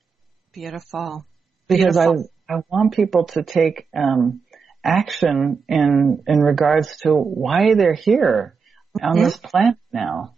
Beautiful. because I Beautiful. I want people to take um, action in in regards to why they're here on this planet now,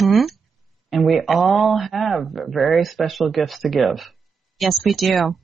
hmm and we all have very special gifts to give. Yes, we do.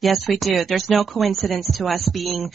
Yes, we do. There's no coincidence to us being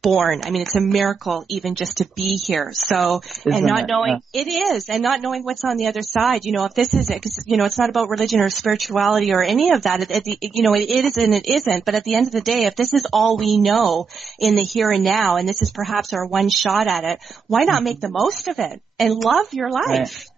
born. I mean, it's a miracle even just to be here. So, Isn't and not it? knowing, it is, and not knowing what's on the other side. You know, if this is it, cause, you know, it's not about religion or spirituality or any of that. At, at the, you know, it is and it isn't. But at the end of the day, if this is all we know in the here and now, and this is perhaps our one shot at it, why not mm-hmm. make the most of it and love your life?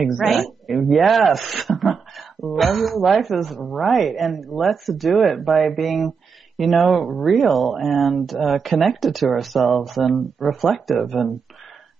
Exactly. Yes. Love your life is right, and let's do it by being, you know, real and uh, connected to ourselves and reflective and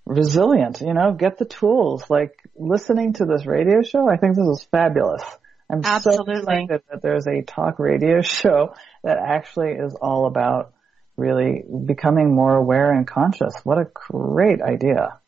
resilient. You know, get the tools. Like listening to this radio show, I think this is fabulous. I'm so Absolutely. excited that there's a talk radio show that actually is all about really becoming more aware and conscious. What a great idea.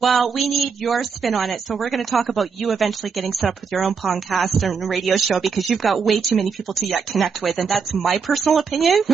Well, we need your spin on it. So we're going to talk about you eventually getting set up with your own podcast and radio show because you've got way too many people to yet connect with. And that's my personal opinion.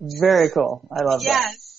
Very cool. I love that. yes.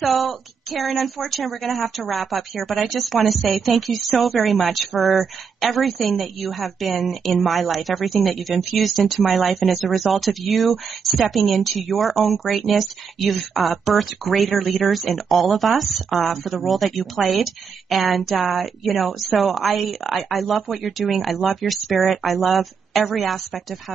So Karin, unfortunately, we're going to have to wrap up here, but I just want to say thank you so very much for everything that you have been in my life, everything that you've infused into my life. And as a result of you stepping into your own greatness, you've uh, birthed greater leaders in all of us uh, for the role that you played. And, uh, you know, so I, I, I love what you're doing. I love your spirit. I love every aspect of how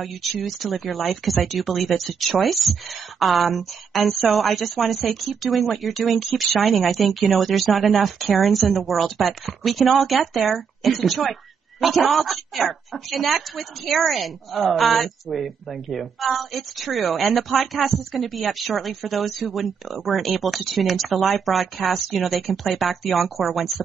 you choose to live your life because I do believe it's a choice. Um, and so I just want to say keep doing what you're doing, keep shining. I think, you know, there's not enough Karins in the world, but we can all get there. It's a choice. We can all get there. Connect with Karin. Oh, Uh, sweet. Thank you. Well, it's true. And the podcast is going to be up shortly for those who wouldn't, weren't able to tune into the live broadcast. You know, they can play back the encore once the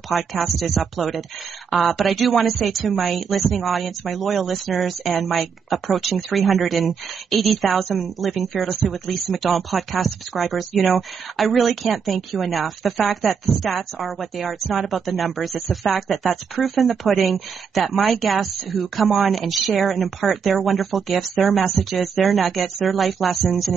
podcast is uploaded. Uh, but I do want to say to my listening audience, my loyal listeners and my approaching 380,000 Living Fearlessly with Lisa McDonald podcast subscribers, you know, I really can't thank you enough. The fact that the stats are what they are, it's not about the numbers. It's the fact that that's proof in the pudding that my guests who come on and share and impart their wonderful gifts, their messages, their nuggets, their life lessons and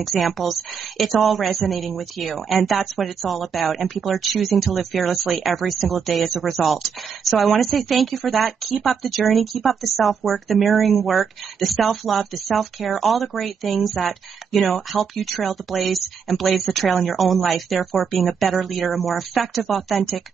examples, it's all resonating with you. And that's what it's all about. And people are choosing to live fearlessly every single day as a result. So I want to say thank you for that. Keep up the journey, keep up the self work, the mirroring work, the self love, the self care, all the great things that, you know, help you trail the blaze and blaze the trail in your own life. Therefore being a better leader, a more effective, authentic,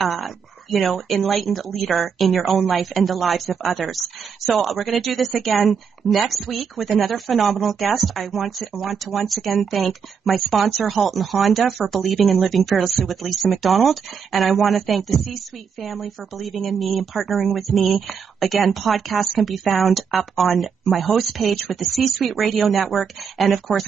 uh, you know, enlightened leader in your own life and the lives of others. So we're going to do this again next week with another phenomenal guest. I want to want to once again thank my sponsor Halton Honda for believing in living fearlessly with Lisa McDonald, and I want to thank the C-suite family for believing in me and partnering with me. Again, podcasts can be found up on my host page with the C-suite Radio Network and of course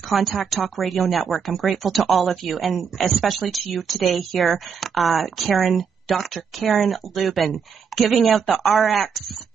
Contact Talk Radio Network. I'm grateful to all of you and especially to you today here, uh, Karin Dr. Karin Lubin, giving out the RX.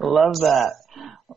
Love that.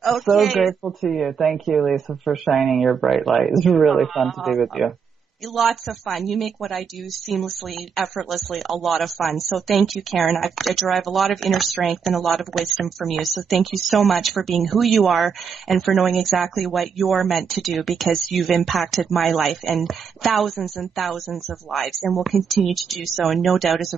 Okay. So grateful to you. Thank you, Lisa, for shining your bright light. It's really fun to be with you. Lots of fun. You make what I do seamlessly, effortlessly, a lot of fun. So thank you, Karin. I, I derive a lot of inner strength and a lot of wisdom from you. So thank you so much for being who you are and for knowing exactly what you're meant to do because you've impacted my life and thousands and thousands of lives and will continue to do so. And no doubt as a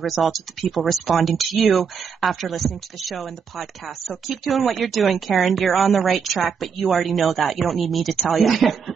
result of the people responding to you after listening to the show and the podcast. So keep doing what you're doing, Karin. You're on the right track, but you already know that. You don't need me to tell you.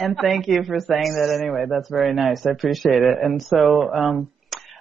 and thank you for saying that anyway. That's very nice. I appreciate it. And so, um,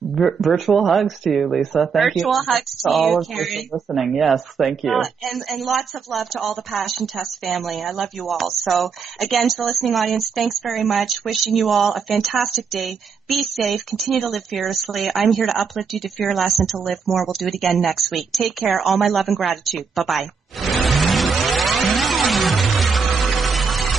vir- virtual hugs to you, Lisa. Thank Virtual you. hugs to all you, of you Karin. for listening. Yes, thank you. Uh, and, and lots of love to all the Passion Test family. I love you all. So again, to the listening audience, thanks very much. Wishing you all a fantastic day. Be safe. Continue to live fearlessly. I'm here to uplift you to fear less and to live more. We'll do it again next week. Take care. All my love and gratitude. Bye bye.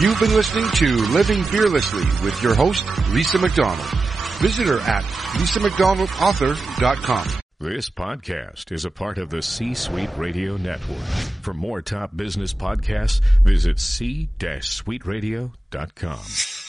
You've been listening to Living Fearlessly with your host, Lisa McDonald. Visit her at lisamcdonaldauthor.com. This podcast is a part of the C-Suite Radio Network. For more top business podcasts, visit c-suiteradio.com.